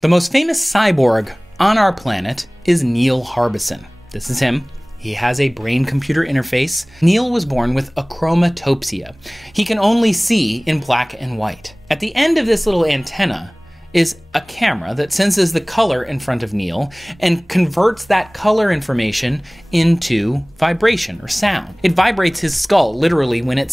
The most famous cyborg on our planet is Neil Harbisson. This is him. He has a brain computer interface. Neil was born with achromatopsia. He can only see in black and white. At the end of this little antenna is a camera that senses the color in front of Neil and converts that color information into vibration or sound. It vibrates his skull literally when it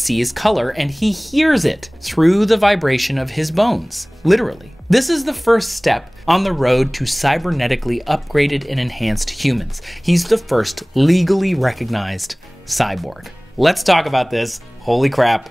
sees color and he hears it through the vibration of his bones, literally. This is the first step on the road to cybernetically upgraded and enhanced humans. He's the first legally recognized cyborg. Let's talk about this. Holy crap.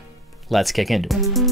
Let's kick into it.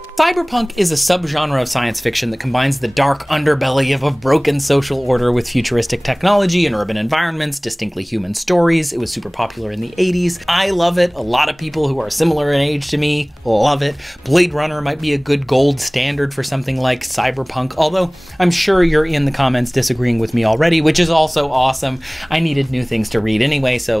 Cyberpunk is a subgenre of science fiction that combines the dark underbelly of a broken social order with futuristic technology and urban environments, distinctly human stories. It was super popular in the 80s. I love it. A lot of people who are similar in age to me love it. Blade Runner might be a good gold standard for something like Cyberpunk, although I'm sure you're in the comments disagreeing with me already, which is also awesome. I needed new things to read anyway, so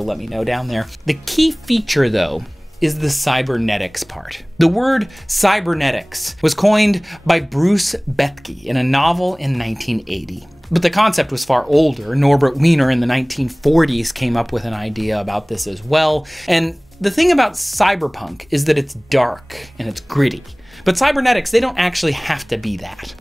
let me know down there. The key feature, though, is the cybernetics part. The word cybernetics was coined by Bruce Bethke in a novel in 1980. But the concept was far older. Norbert Wiener in the 1940s came up with an idea about this as well. And the thing about cyberpunk is that it's dark and it's gritty. But cybernetics, they don't actually have to be that.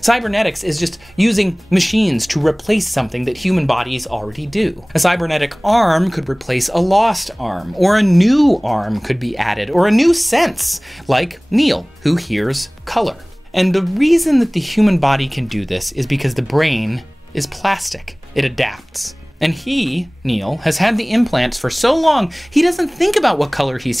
Cybernetics is just using machines to replace something that human bodies already do. A cybernetic arm could replace a lost arm, or a new arm could be added, or a new sense, like Neil, who hears color. And the reason that the human body can do this is because the brain is plastic. It adapts. And he, Neil, has had the implants for so long, he doesn't think about what color he's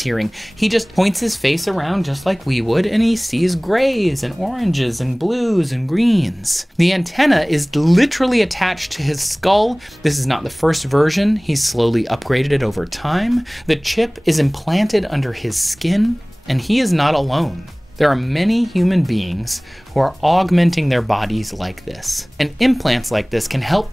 hearing. He just points his face around just like we would, and he sees grays and oranges and blues and greens. The antenna is literally attached to his skull. This is not the first version, he's slowly upgraded it over time. The chip is implanted under his skin, and he is not alone. There are many human beings who are augmenting their bodies like this. And implants like this can help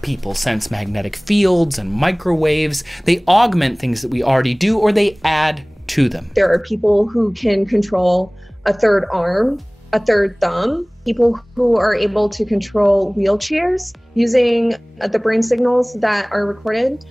people sense magnetic fields and microwaves. They augment things that we already do or they add to them. There are people who can control a third arm, a third thumb, people who are able to control wheelchairs using the brain signals that are recorded.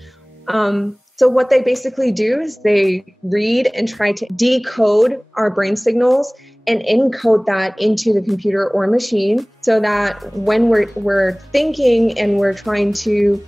Um, so, what they basically do is they read and try to decode our brain signals and encode that into the computer or machine so that when we're, we're thinking and we're trying to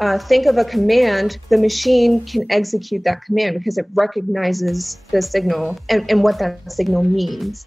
uh, think of a command, the machine can execute that command because it recognizes the signal and, and what that signal means.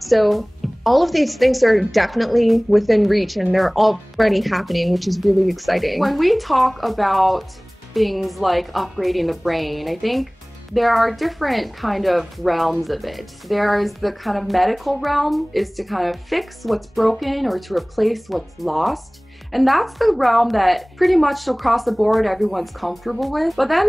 So, all of these things are definitely within reach and they're already happening, which is really exciting. When we talk about things like upgrading the brain, I think there are different kind of realms of it. There is the kind of medical realm is to kind of fix what's broken or to replace what's lost. And that's the realm that pretty much across the board everyone's comfortable with. But then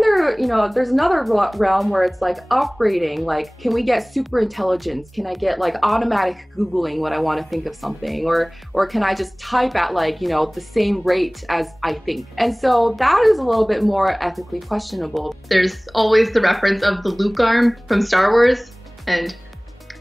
there, you know, there's another realm where it's like upgrading, like can we get super intelligence? Can I get like automatic googling when I want to think of something or or can I just type at like, you know, the same rate as I think? And so that is a little bit more ethically questionable. There's always the reference of the Luke arm from Star Wars and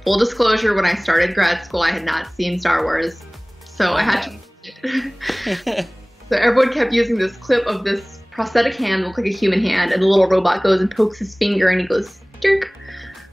full disclosure when I started grad school I had not seen Star Wars. So I had to so everyone kept using this clip of this prosthetic hand look like a human hand, and the little robot goes and pokes his finger, and he goes jerk.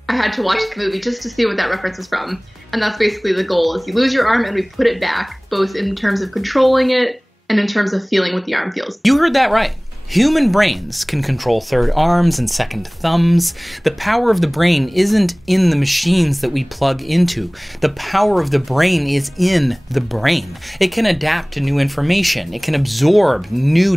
I had to watch the movie just to see what that reference was from, and that's basically the goal: is you lose your arm and we put it back, both in terms of controlling it and in terms of feeling what the arm feels. You heard that right. Human brains can control third arms and second thumbs. The power of the brain isn't in the machines that we plug into. The power of the brain is in the brain. It can adapt to new information. It can absorb new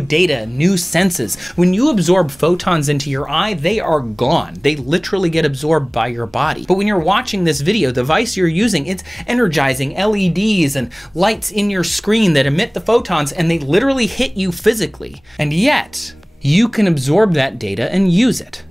data, new senses. When you absorb photons into your eye, they are gone. They literally get absorbed by your body. But when you're watching this video, the device you're using, it's energizing LEDs and lights in your screen that emit the photons and they literally hit you physically. And yet, you can absorb that data and use it.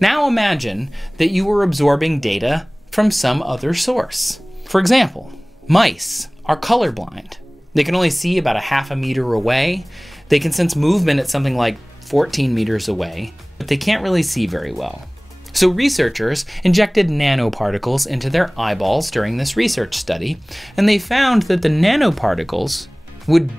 Now imagine that you were absorbing data from some other source. For example, mice are colorblind. They can only see about a half a meter away. They can sense movement at something like 14 meters away, but they can't really see very well. So researchers injected nanoparticles into their eyeballs during this research study, and they found that the nanoparticles would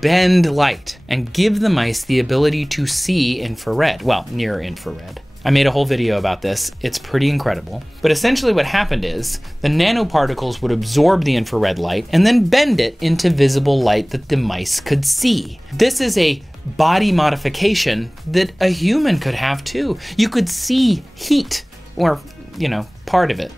bend light and give the mice the ability to see infrared, well, near infrared. I made a whole video about this. It's pretty incredible. But essentially what happened is the nanoparticles would absorb the infrared light and then bend it into visible light that the mice could see. This is a body modification that a human could have too. You could see heat or, you know, part of it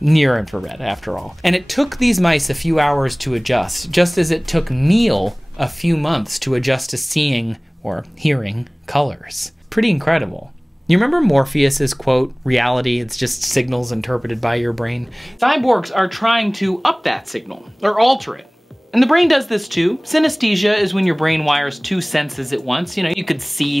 near infrared after all. And it took these mice a few hours to adjust, just as it took Neil a few months to adjust to seeing or hearing colors. Pretty incredible. You remember Morpheus's quote, reality, it's just signals interpreted by your brain? Cyborgs are trying to up that signal, or alter it. And the brain does this too. Synesthesia is when your brain wires two senses at once. You know, you could see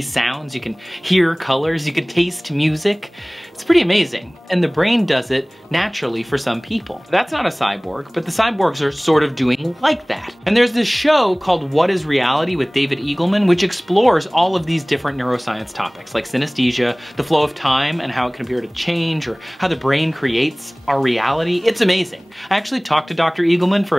sounds, you can hear colors, you could taste music. It's pretty amazing. And the brain does it naturally for some people. That's not a cyborg, but the cyborgs are sort of doing like that. And there's this show called What is Reality with David Eagleman, which explores all of these different neuroscience topics, like synesthesia, the flow of time and how it can appear to change, or how the brain creates our reality. It's amazing. I actually talked to Dr. Eagleman for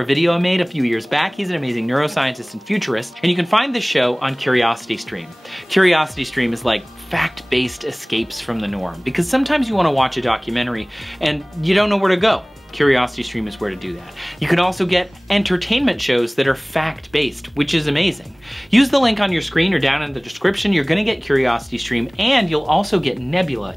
a video I made a few years back. He's an amazing neuroscientist and futurist, and you can find this show on Curiosity Stream. Curiosity Stream is like fact-based escapes from the norm because sometimes you want to watch a documentary and you don't know where to go. Curiosity Stream is where to do that. You can also get entertainment shows that are fact-based, which is amazing. Use the link on your screen or down in the description. You're gonna get Curiosity Stream and you'll also get Nebula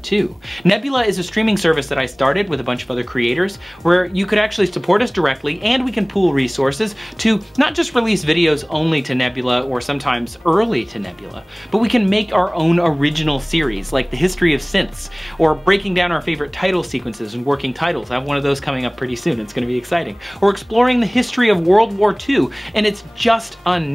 too. Nebula is a streaming service that I started with a bunch of other creators where you could actually support us directly and we can pool resources to not just release videos only to Nebula or sometimes early to Nebula, but we can make our own original series like the history of synths or breaking down our favorite title sequences and working titles. I have one of those coming up pretty soon. It's going to be exciting. Or exploring the history of World War II, and it's just on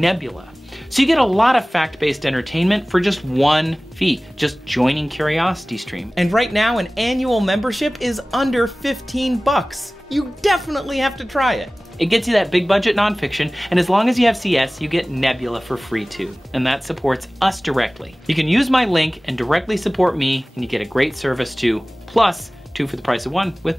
Nebula. So you get a lot of fact-based entertainment for just one fee, just joining Curiosity Stream. And right now, an annual membership is under 15 bucks. You definitely have to try it. It gets you that big budget nonfiction, and as long as you have CS, you get Nebula for free too, and that supports us directly. You can use my link and directly support me, and you get a great service too. Plus, two for the price of one with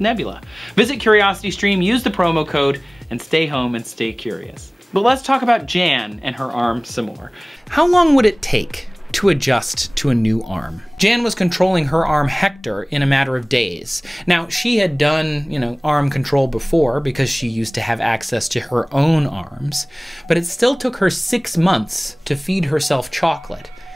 Nebula. Visit CuriosityStream, use the promo code, and stay home and stay curious. But let's talk about Jan and her arm some more. How long would it take to adjust to a new arm. Jan was controlling her arm Hector in a matter of days. Now, she had done, you know, arm control before because she used to have access to her own arms, but it still took her six months to feed herself chocolate.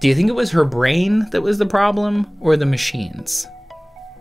Do you think it was her brain that was the problem or the machines?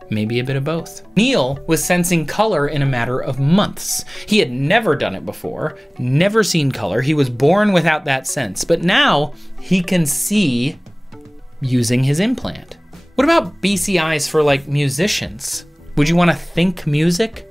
Maybe a bit of both. Neil was sensing color in a matter of months. He had never done it before, never seen color. He was born without that sense, but now he can see using his implant. What about BCIs for like musicians? Would you want to think music?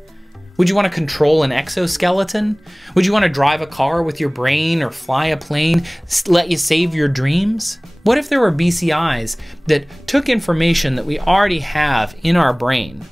Would you want to control an exoskeleton? Would you want to drive a car with your brain or fly a plane, let you save your dreams? What if there were BCIs that took information that we already have in our brain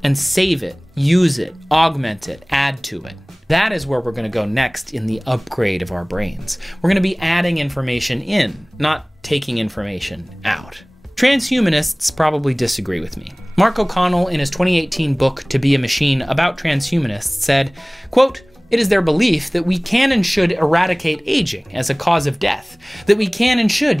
and save it, use it, augment it, add to it? That is where we're going to go next in the upgrade of our brains. We're going to be adding information in, not taking information out. Transhumanists probably disagree with me. Mark O'Connell, in his 2018 book To Be a Machine about transhumanists, said, quote, it is their belief that we can and should eradicate aging as a cause of death, that we can and should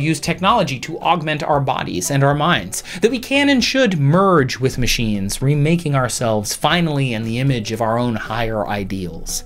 use technology to augment our bodies and our minds, that we can and should merge with machines, remaking ourselves finally in the image of our own higher ideals.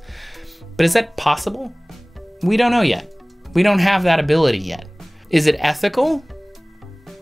But is that possible? We don't know yet. We don't have that ability yet. Is it ethical?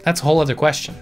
That's a whole other question.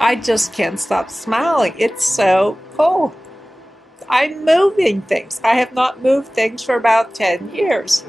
I just can't stop smiling. It's so cool. I'm moving things. I have not moved things for about 10 years.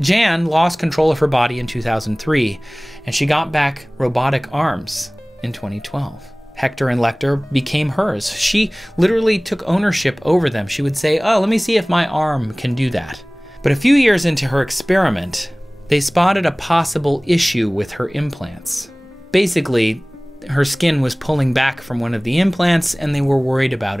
Jan lost control of her body in 2003, and she got back robotic arms in 2012. Hector and Lecter became hers. She literally took ownership over them. She would say, Oh, let me see if my arm can do that. But a few years into her experiment, they spotted a possible issue with her implants. Basically, her skin was pulling back from one of the implants, and they were worried about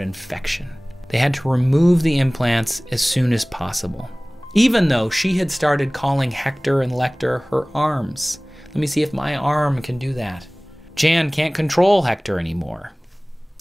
infection. They had to remove the implants as soon as possible. Even though she had started calling Hector and Lecter her arms. Let me see if my arm can do that. Jan can't control Hector anymore.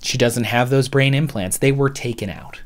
She doesn't have those brain implants. They were taken out.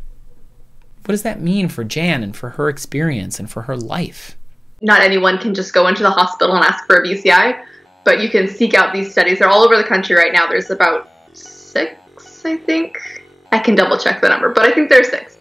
What does that mean for Jan and for her experience and for her life? Not anyone can just go into the hospital and ask for a BCI, but you can seek out these studies. They're all over the country right now. There's about six, I think. I can double check the number, but I think there's six.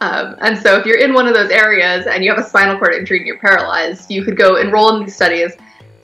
Um, and so if you're in one of those areas and you have a spinal cord injury and you're paralyzed, you could go enroll in these studies.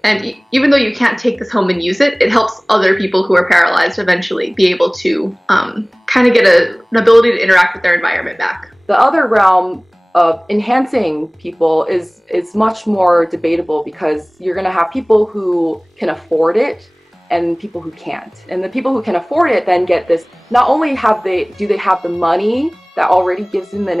And e- even though you can't take this home and use it, it helps other people who are paralyzed eventually be able to um, kind of get a, an ability to interact with their environment back. The other realm of enhancing people is is much more debatable because you're going to have people who can afford it and people who can't. And the people who can afford it then get this not only have they do they have the money that already gives them an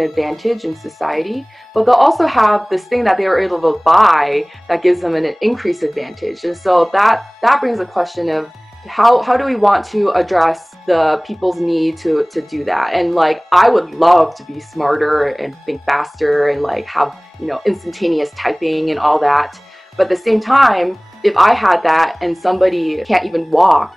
advantage in society, but they'll also have this thing that they are able to buy that gives them an increased advantage. And so that that brings a question of how how do we want to address the people's need to to do that and like i would love to be smarter and think faster and like have you know instantaneous typing and all that but at the same time if i had that and somebody can't even walk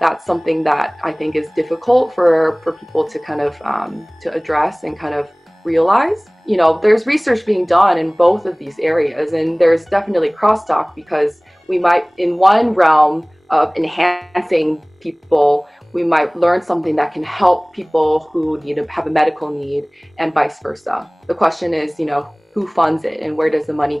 that's something that i think is difficult for for people to kind of um, to address and kind of realize you know there's research being done in both of these areas and there's definitely crosstalk because we might in one realm of enhancing people, we might learn something that can help people who need to have a medical need and vice versa. The question is, you know, who funds it and where does the money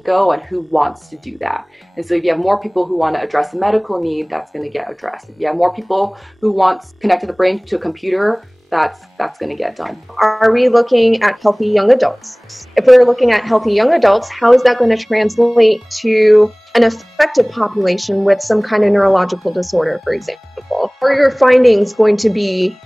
go and who wants to do that. And so if you have more people who want to address a medical need, that's going to get addressed. If you have more people who want to connect the brain to a computer, that's that's going to get done. Are we looking at healthy young adults? If we're looking at healthy young adults, how is that going to translate to an affected population with some kind of neurological disorder, for example? Are your findings going to be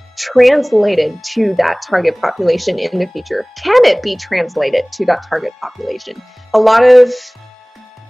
translated to that target population in the future? Can it be translated to that target population? A lot of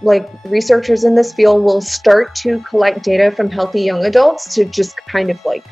like researchers in this field will start to collect data from healthy young adults to just kind of like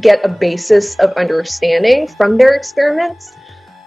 get a basis of understanding from their experiments.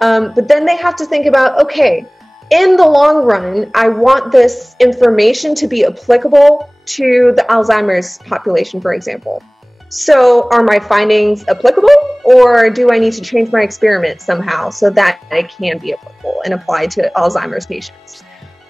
Um, but then they have to think about okay, in the long run, I want this information to be applicable to the Alzheimer's population, for example. So, are my findings applicable, or do I need to change my experiment somehow so that it can be applicable and applied to Alzheimer's patients?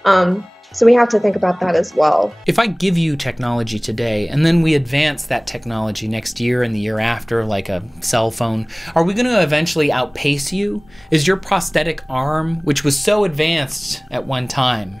Um, so we have to think about that as well. If I give you technology today and then we advance that technology next year and the year after, like a cell phone, are we going to eventually outpace you? Is your prosthetic arm, which was so advanced at one time,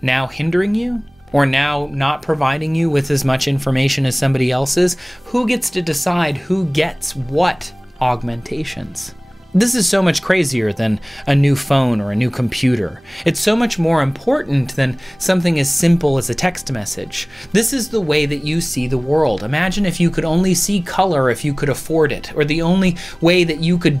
now hindering you? Or now not providing you with as much information as somebody else's? Who gets to decide who gets what augmentations? This is so much crazier than a new phone or a new computer. It's so much more important than something as simple as a text message. This is the way that you see the world. Imagine if you could only see color if you could afford it, or the only way that you could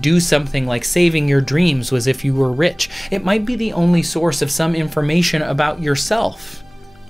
do something like saving your dreams was if you were rich. It might be the only source of some information about yourself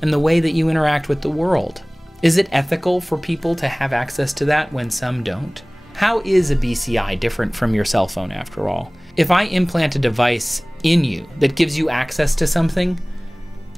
and the way that you interact with the world. Is it ethical for people to have access to that when some don't? How is a BCI different from your cell phone after all? If I implant a device in you that gives you access to something,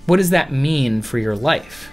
what does that mean for your life?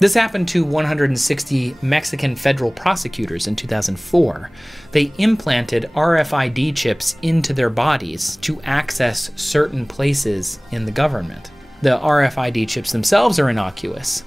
This happened to 160 Mexican federal prosecutors in 2004. They implanted RFID chips into their bodies to access certain places in the government. The RFID chips themselves are innocuous,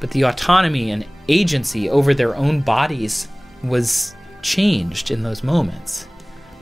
but the autonomy and agency over their own bodies was changed in those moments.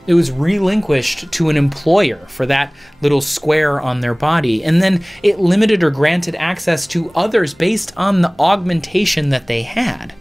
It was relinquished to an employer for that little square on their body, and then it limited or granted access to others based on the augmentation that they had.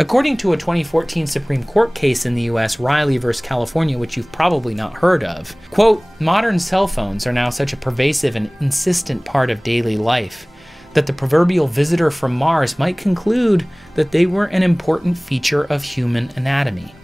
According to a 2014 Supreme Court case in the US, Riley versus California, which you've probably not heard of, quote, modern cell phones are now such a pervasive and insistent part of daily life that the proverbial visitor from Mars might conclude that they were an important feature of human anatomy.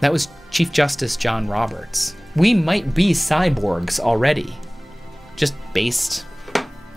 That was Chief Justice John Roberts. We might be cyborgs already, just based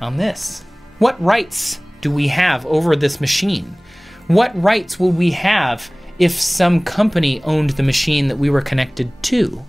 on this. What rights do we have over this machine? What rights would we have if some company owned the machine that we were connected to?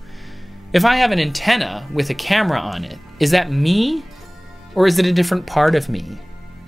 If I have an antenna with a camera on it, is that me or is it a different part of me?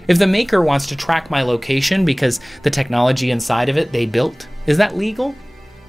If the maker wants to track my location because the technology inside of it they built, is that legal?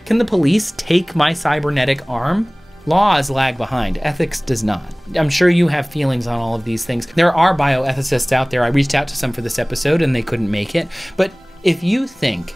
Can the police take my cybernetic arm? Laws lag behind, ethics does not. I'm sure you have feelings on all of these things. There are bioethicists out there. I reached out to some for this episode and they couldn't make it. But if you think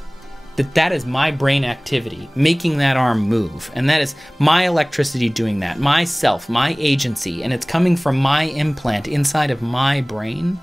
that that is my brain activity making that arm move and that is my electricity doing that myself my agency and it's coming from my implant inside of my brain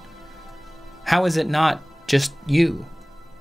how is it not just you?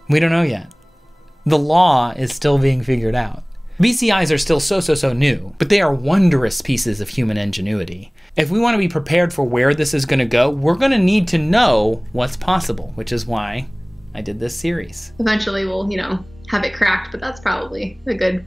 We don't know yet. The law is still being figured out. BCIs are still so, so, so new, but they are wondrous pieces of human ingenuity. If we want to be prepared for where this is going to go, we're going to need to know what's possible, which is why I did this series. Eventually, we'll, you know, have it cracked, but that's probably a good.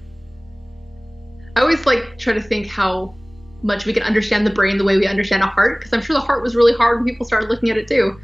I always like try to think how much we can understand the brain the way we understand a heart, because I'm sure the heart was really hard when people started looking at it too.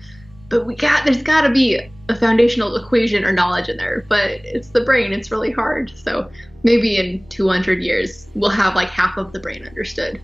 But we got there's got to be a foundational equation or knowledge in there, but it's the brain. It's really hard. So maybe in 200 years we'll have like half of the brain understood.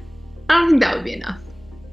I don't think that would be enough.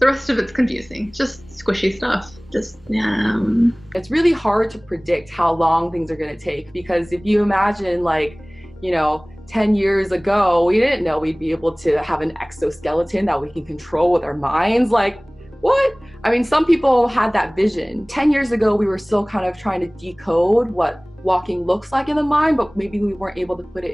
The rest of it's confusing, just squishy stuff. Just um. It's really hard to predict how long things are going to take because if you imagine like, you know, 10 years ago, we didn't know we'd be able to have an exoskeleton that we can control with our minds. Like, what? I mean, some people had that vision. 10 years ago, we were still kind of trying to decode what walking looks like in the mind, but maybe we weren't able to put it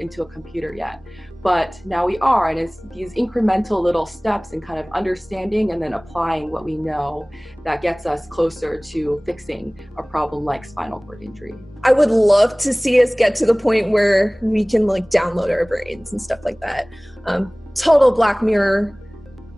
into a computer yet. But now we are, and it's these incremental little steps and kind of understanding and then applying what we know that gets us closer to fixing a problem like spinal cord injury. I would love to see us get to the point where we can like download our brains and stuff like that. Um, total Black Mirror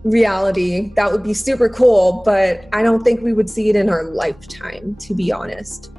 reality. That would be super cool, but I don't think we would see it in our lifetime, to be honest.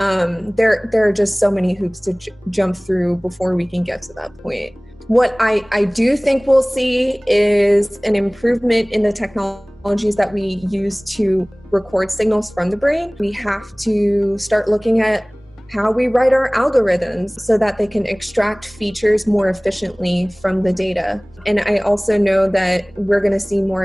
Um, there, there are just so many hoops to j- jump through before we can get to that point. What I, I do think we'll see is an improvement in the technologies that we use to record signals from the brain. We have to start looking at how we write our algorithms so that they can extract features more efficiently from the data. And I also know that we're going to see more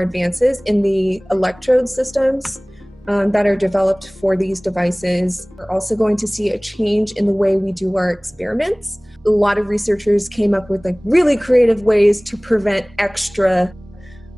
advances in the electrode systems um, that are developed for these devices. We're also going to see a change in the way we do our experiments. A lot of researchers came up with like really creative ways to prevent extra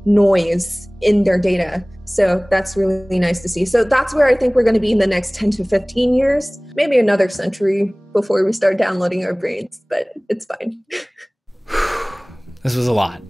noise in their data. So that's really nice to see. So that's where I think we're going to be in the next 10 to 15 years, maybe another century before we start downloading our brains, but it's fine. this was a lot.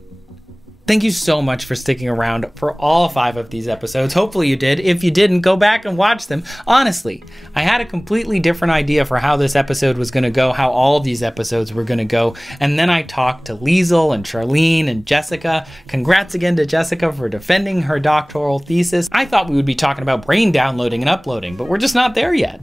Thank you so much for sticking around for all five of these episodes. Hopefully, you did. If you didn't, go back and watch them. Honestly, I had a completely different idea for how this episode was going to go, how all these episodes were going to go. And then I talked to Liesl and Sharlene and Jessica. Congrats again to Jessica for defending her doctoral thesis. I thought we would be talking about brain downloading and uploading, but we're just not there yet.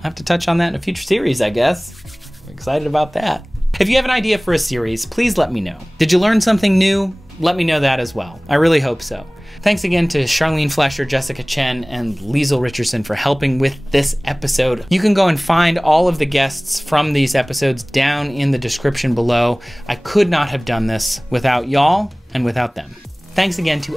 I have to touch on that in a future series, I guess. I'm excited about that. If you have an idea for a series, please let me know. Did you learn something new? Let me know that as well. I really hope so. Thanks again to Sharlene Flesher, Jessica Chen, and Liesl Richardson for helping with this episode. You can go and find all of the guests from these episodes down in the description below. I could not have done this without y'all and without them. Thanks again to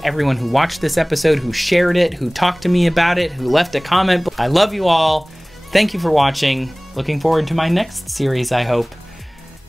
everyone who watched this episode, who shared it, who talked to me about it, who left a comment. I love you all. Thank you for watching. Looking forward to my next series, I hope.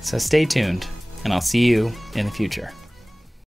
So stay tuned, and I'll see you in the future.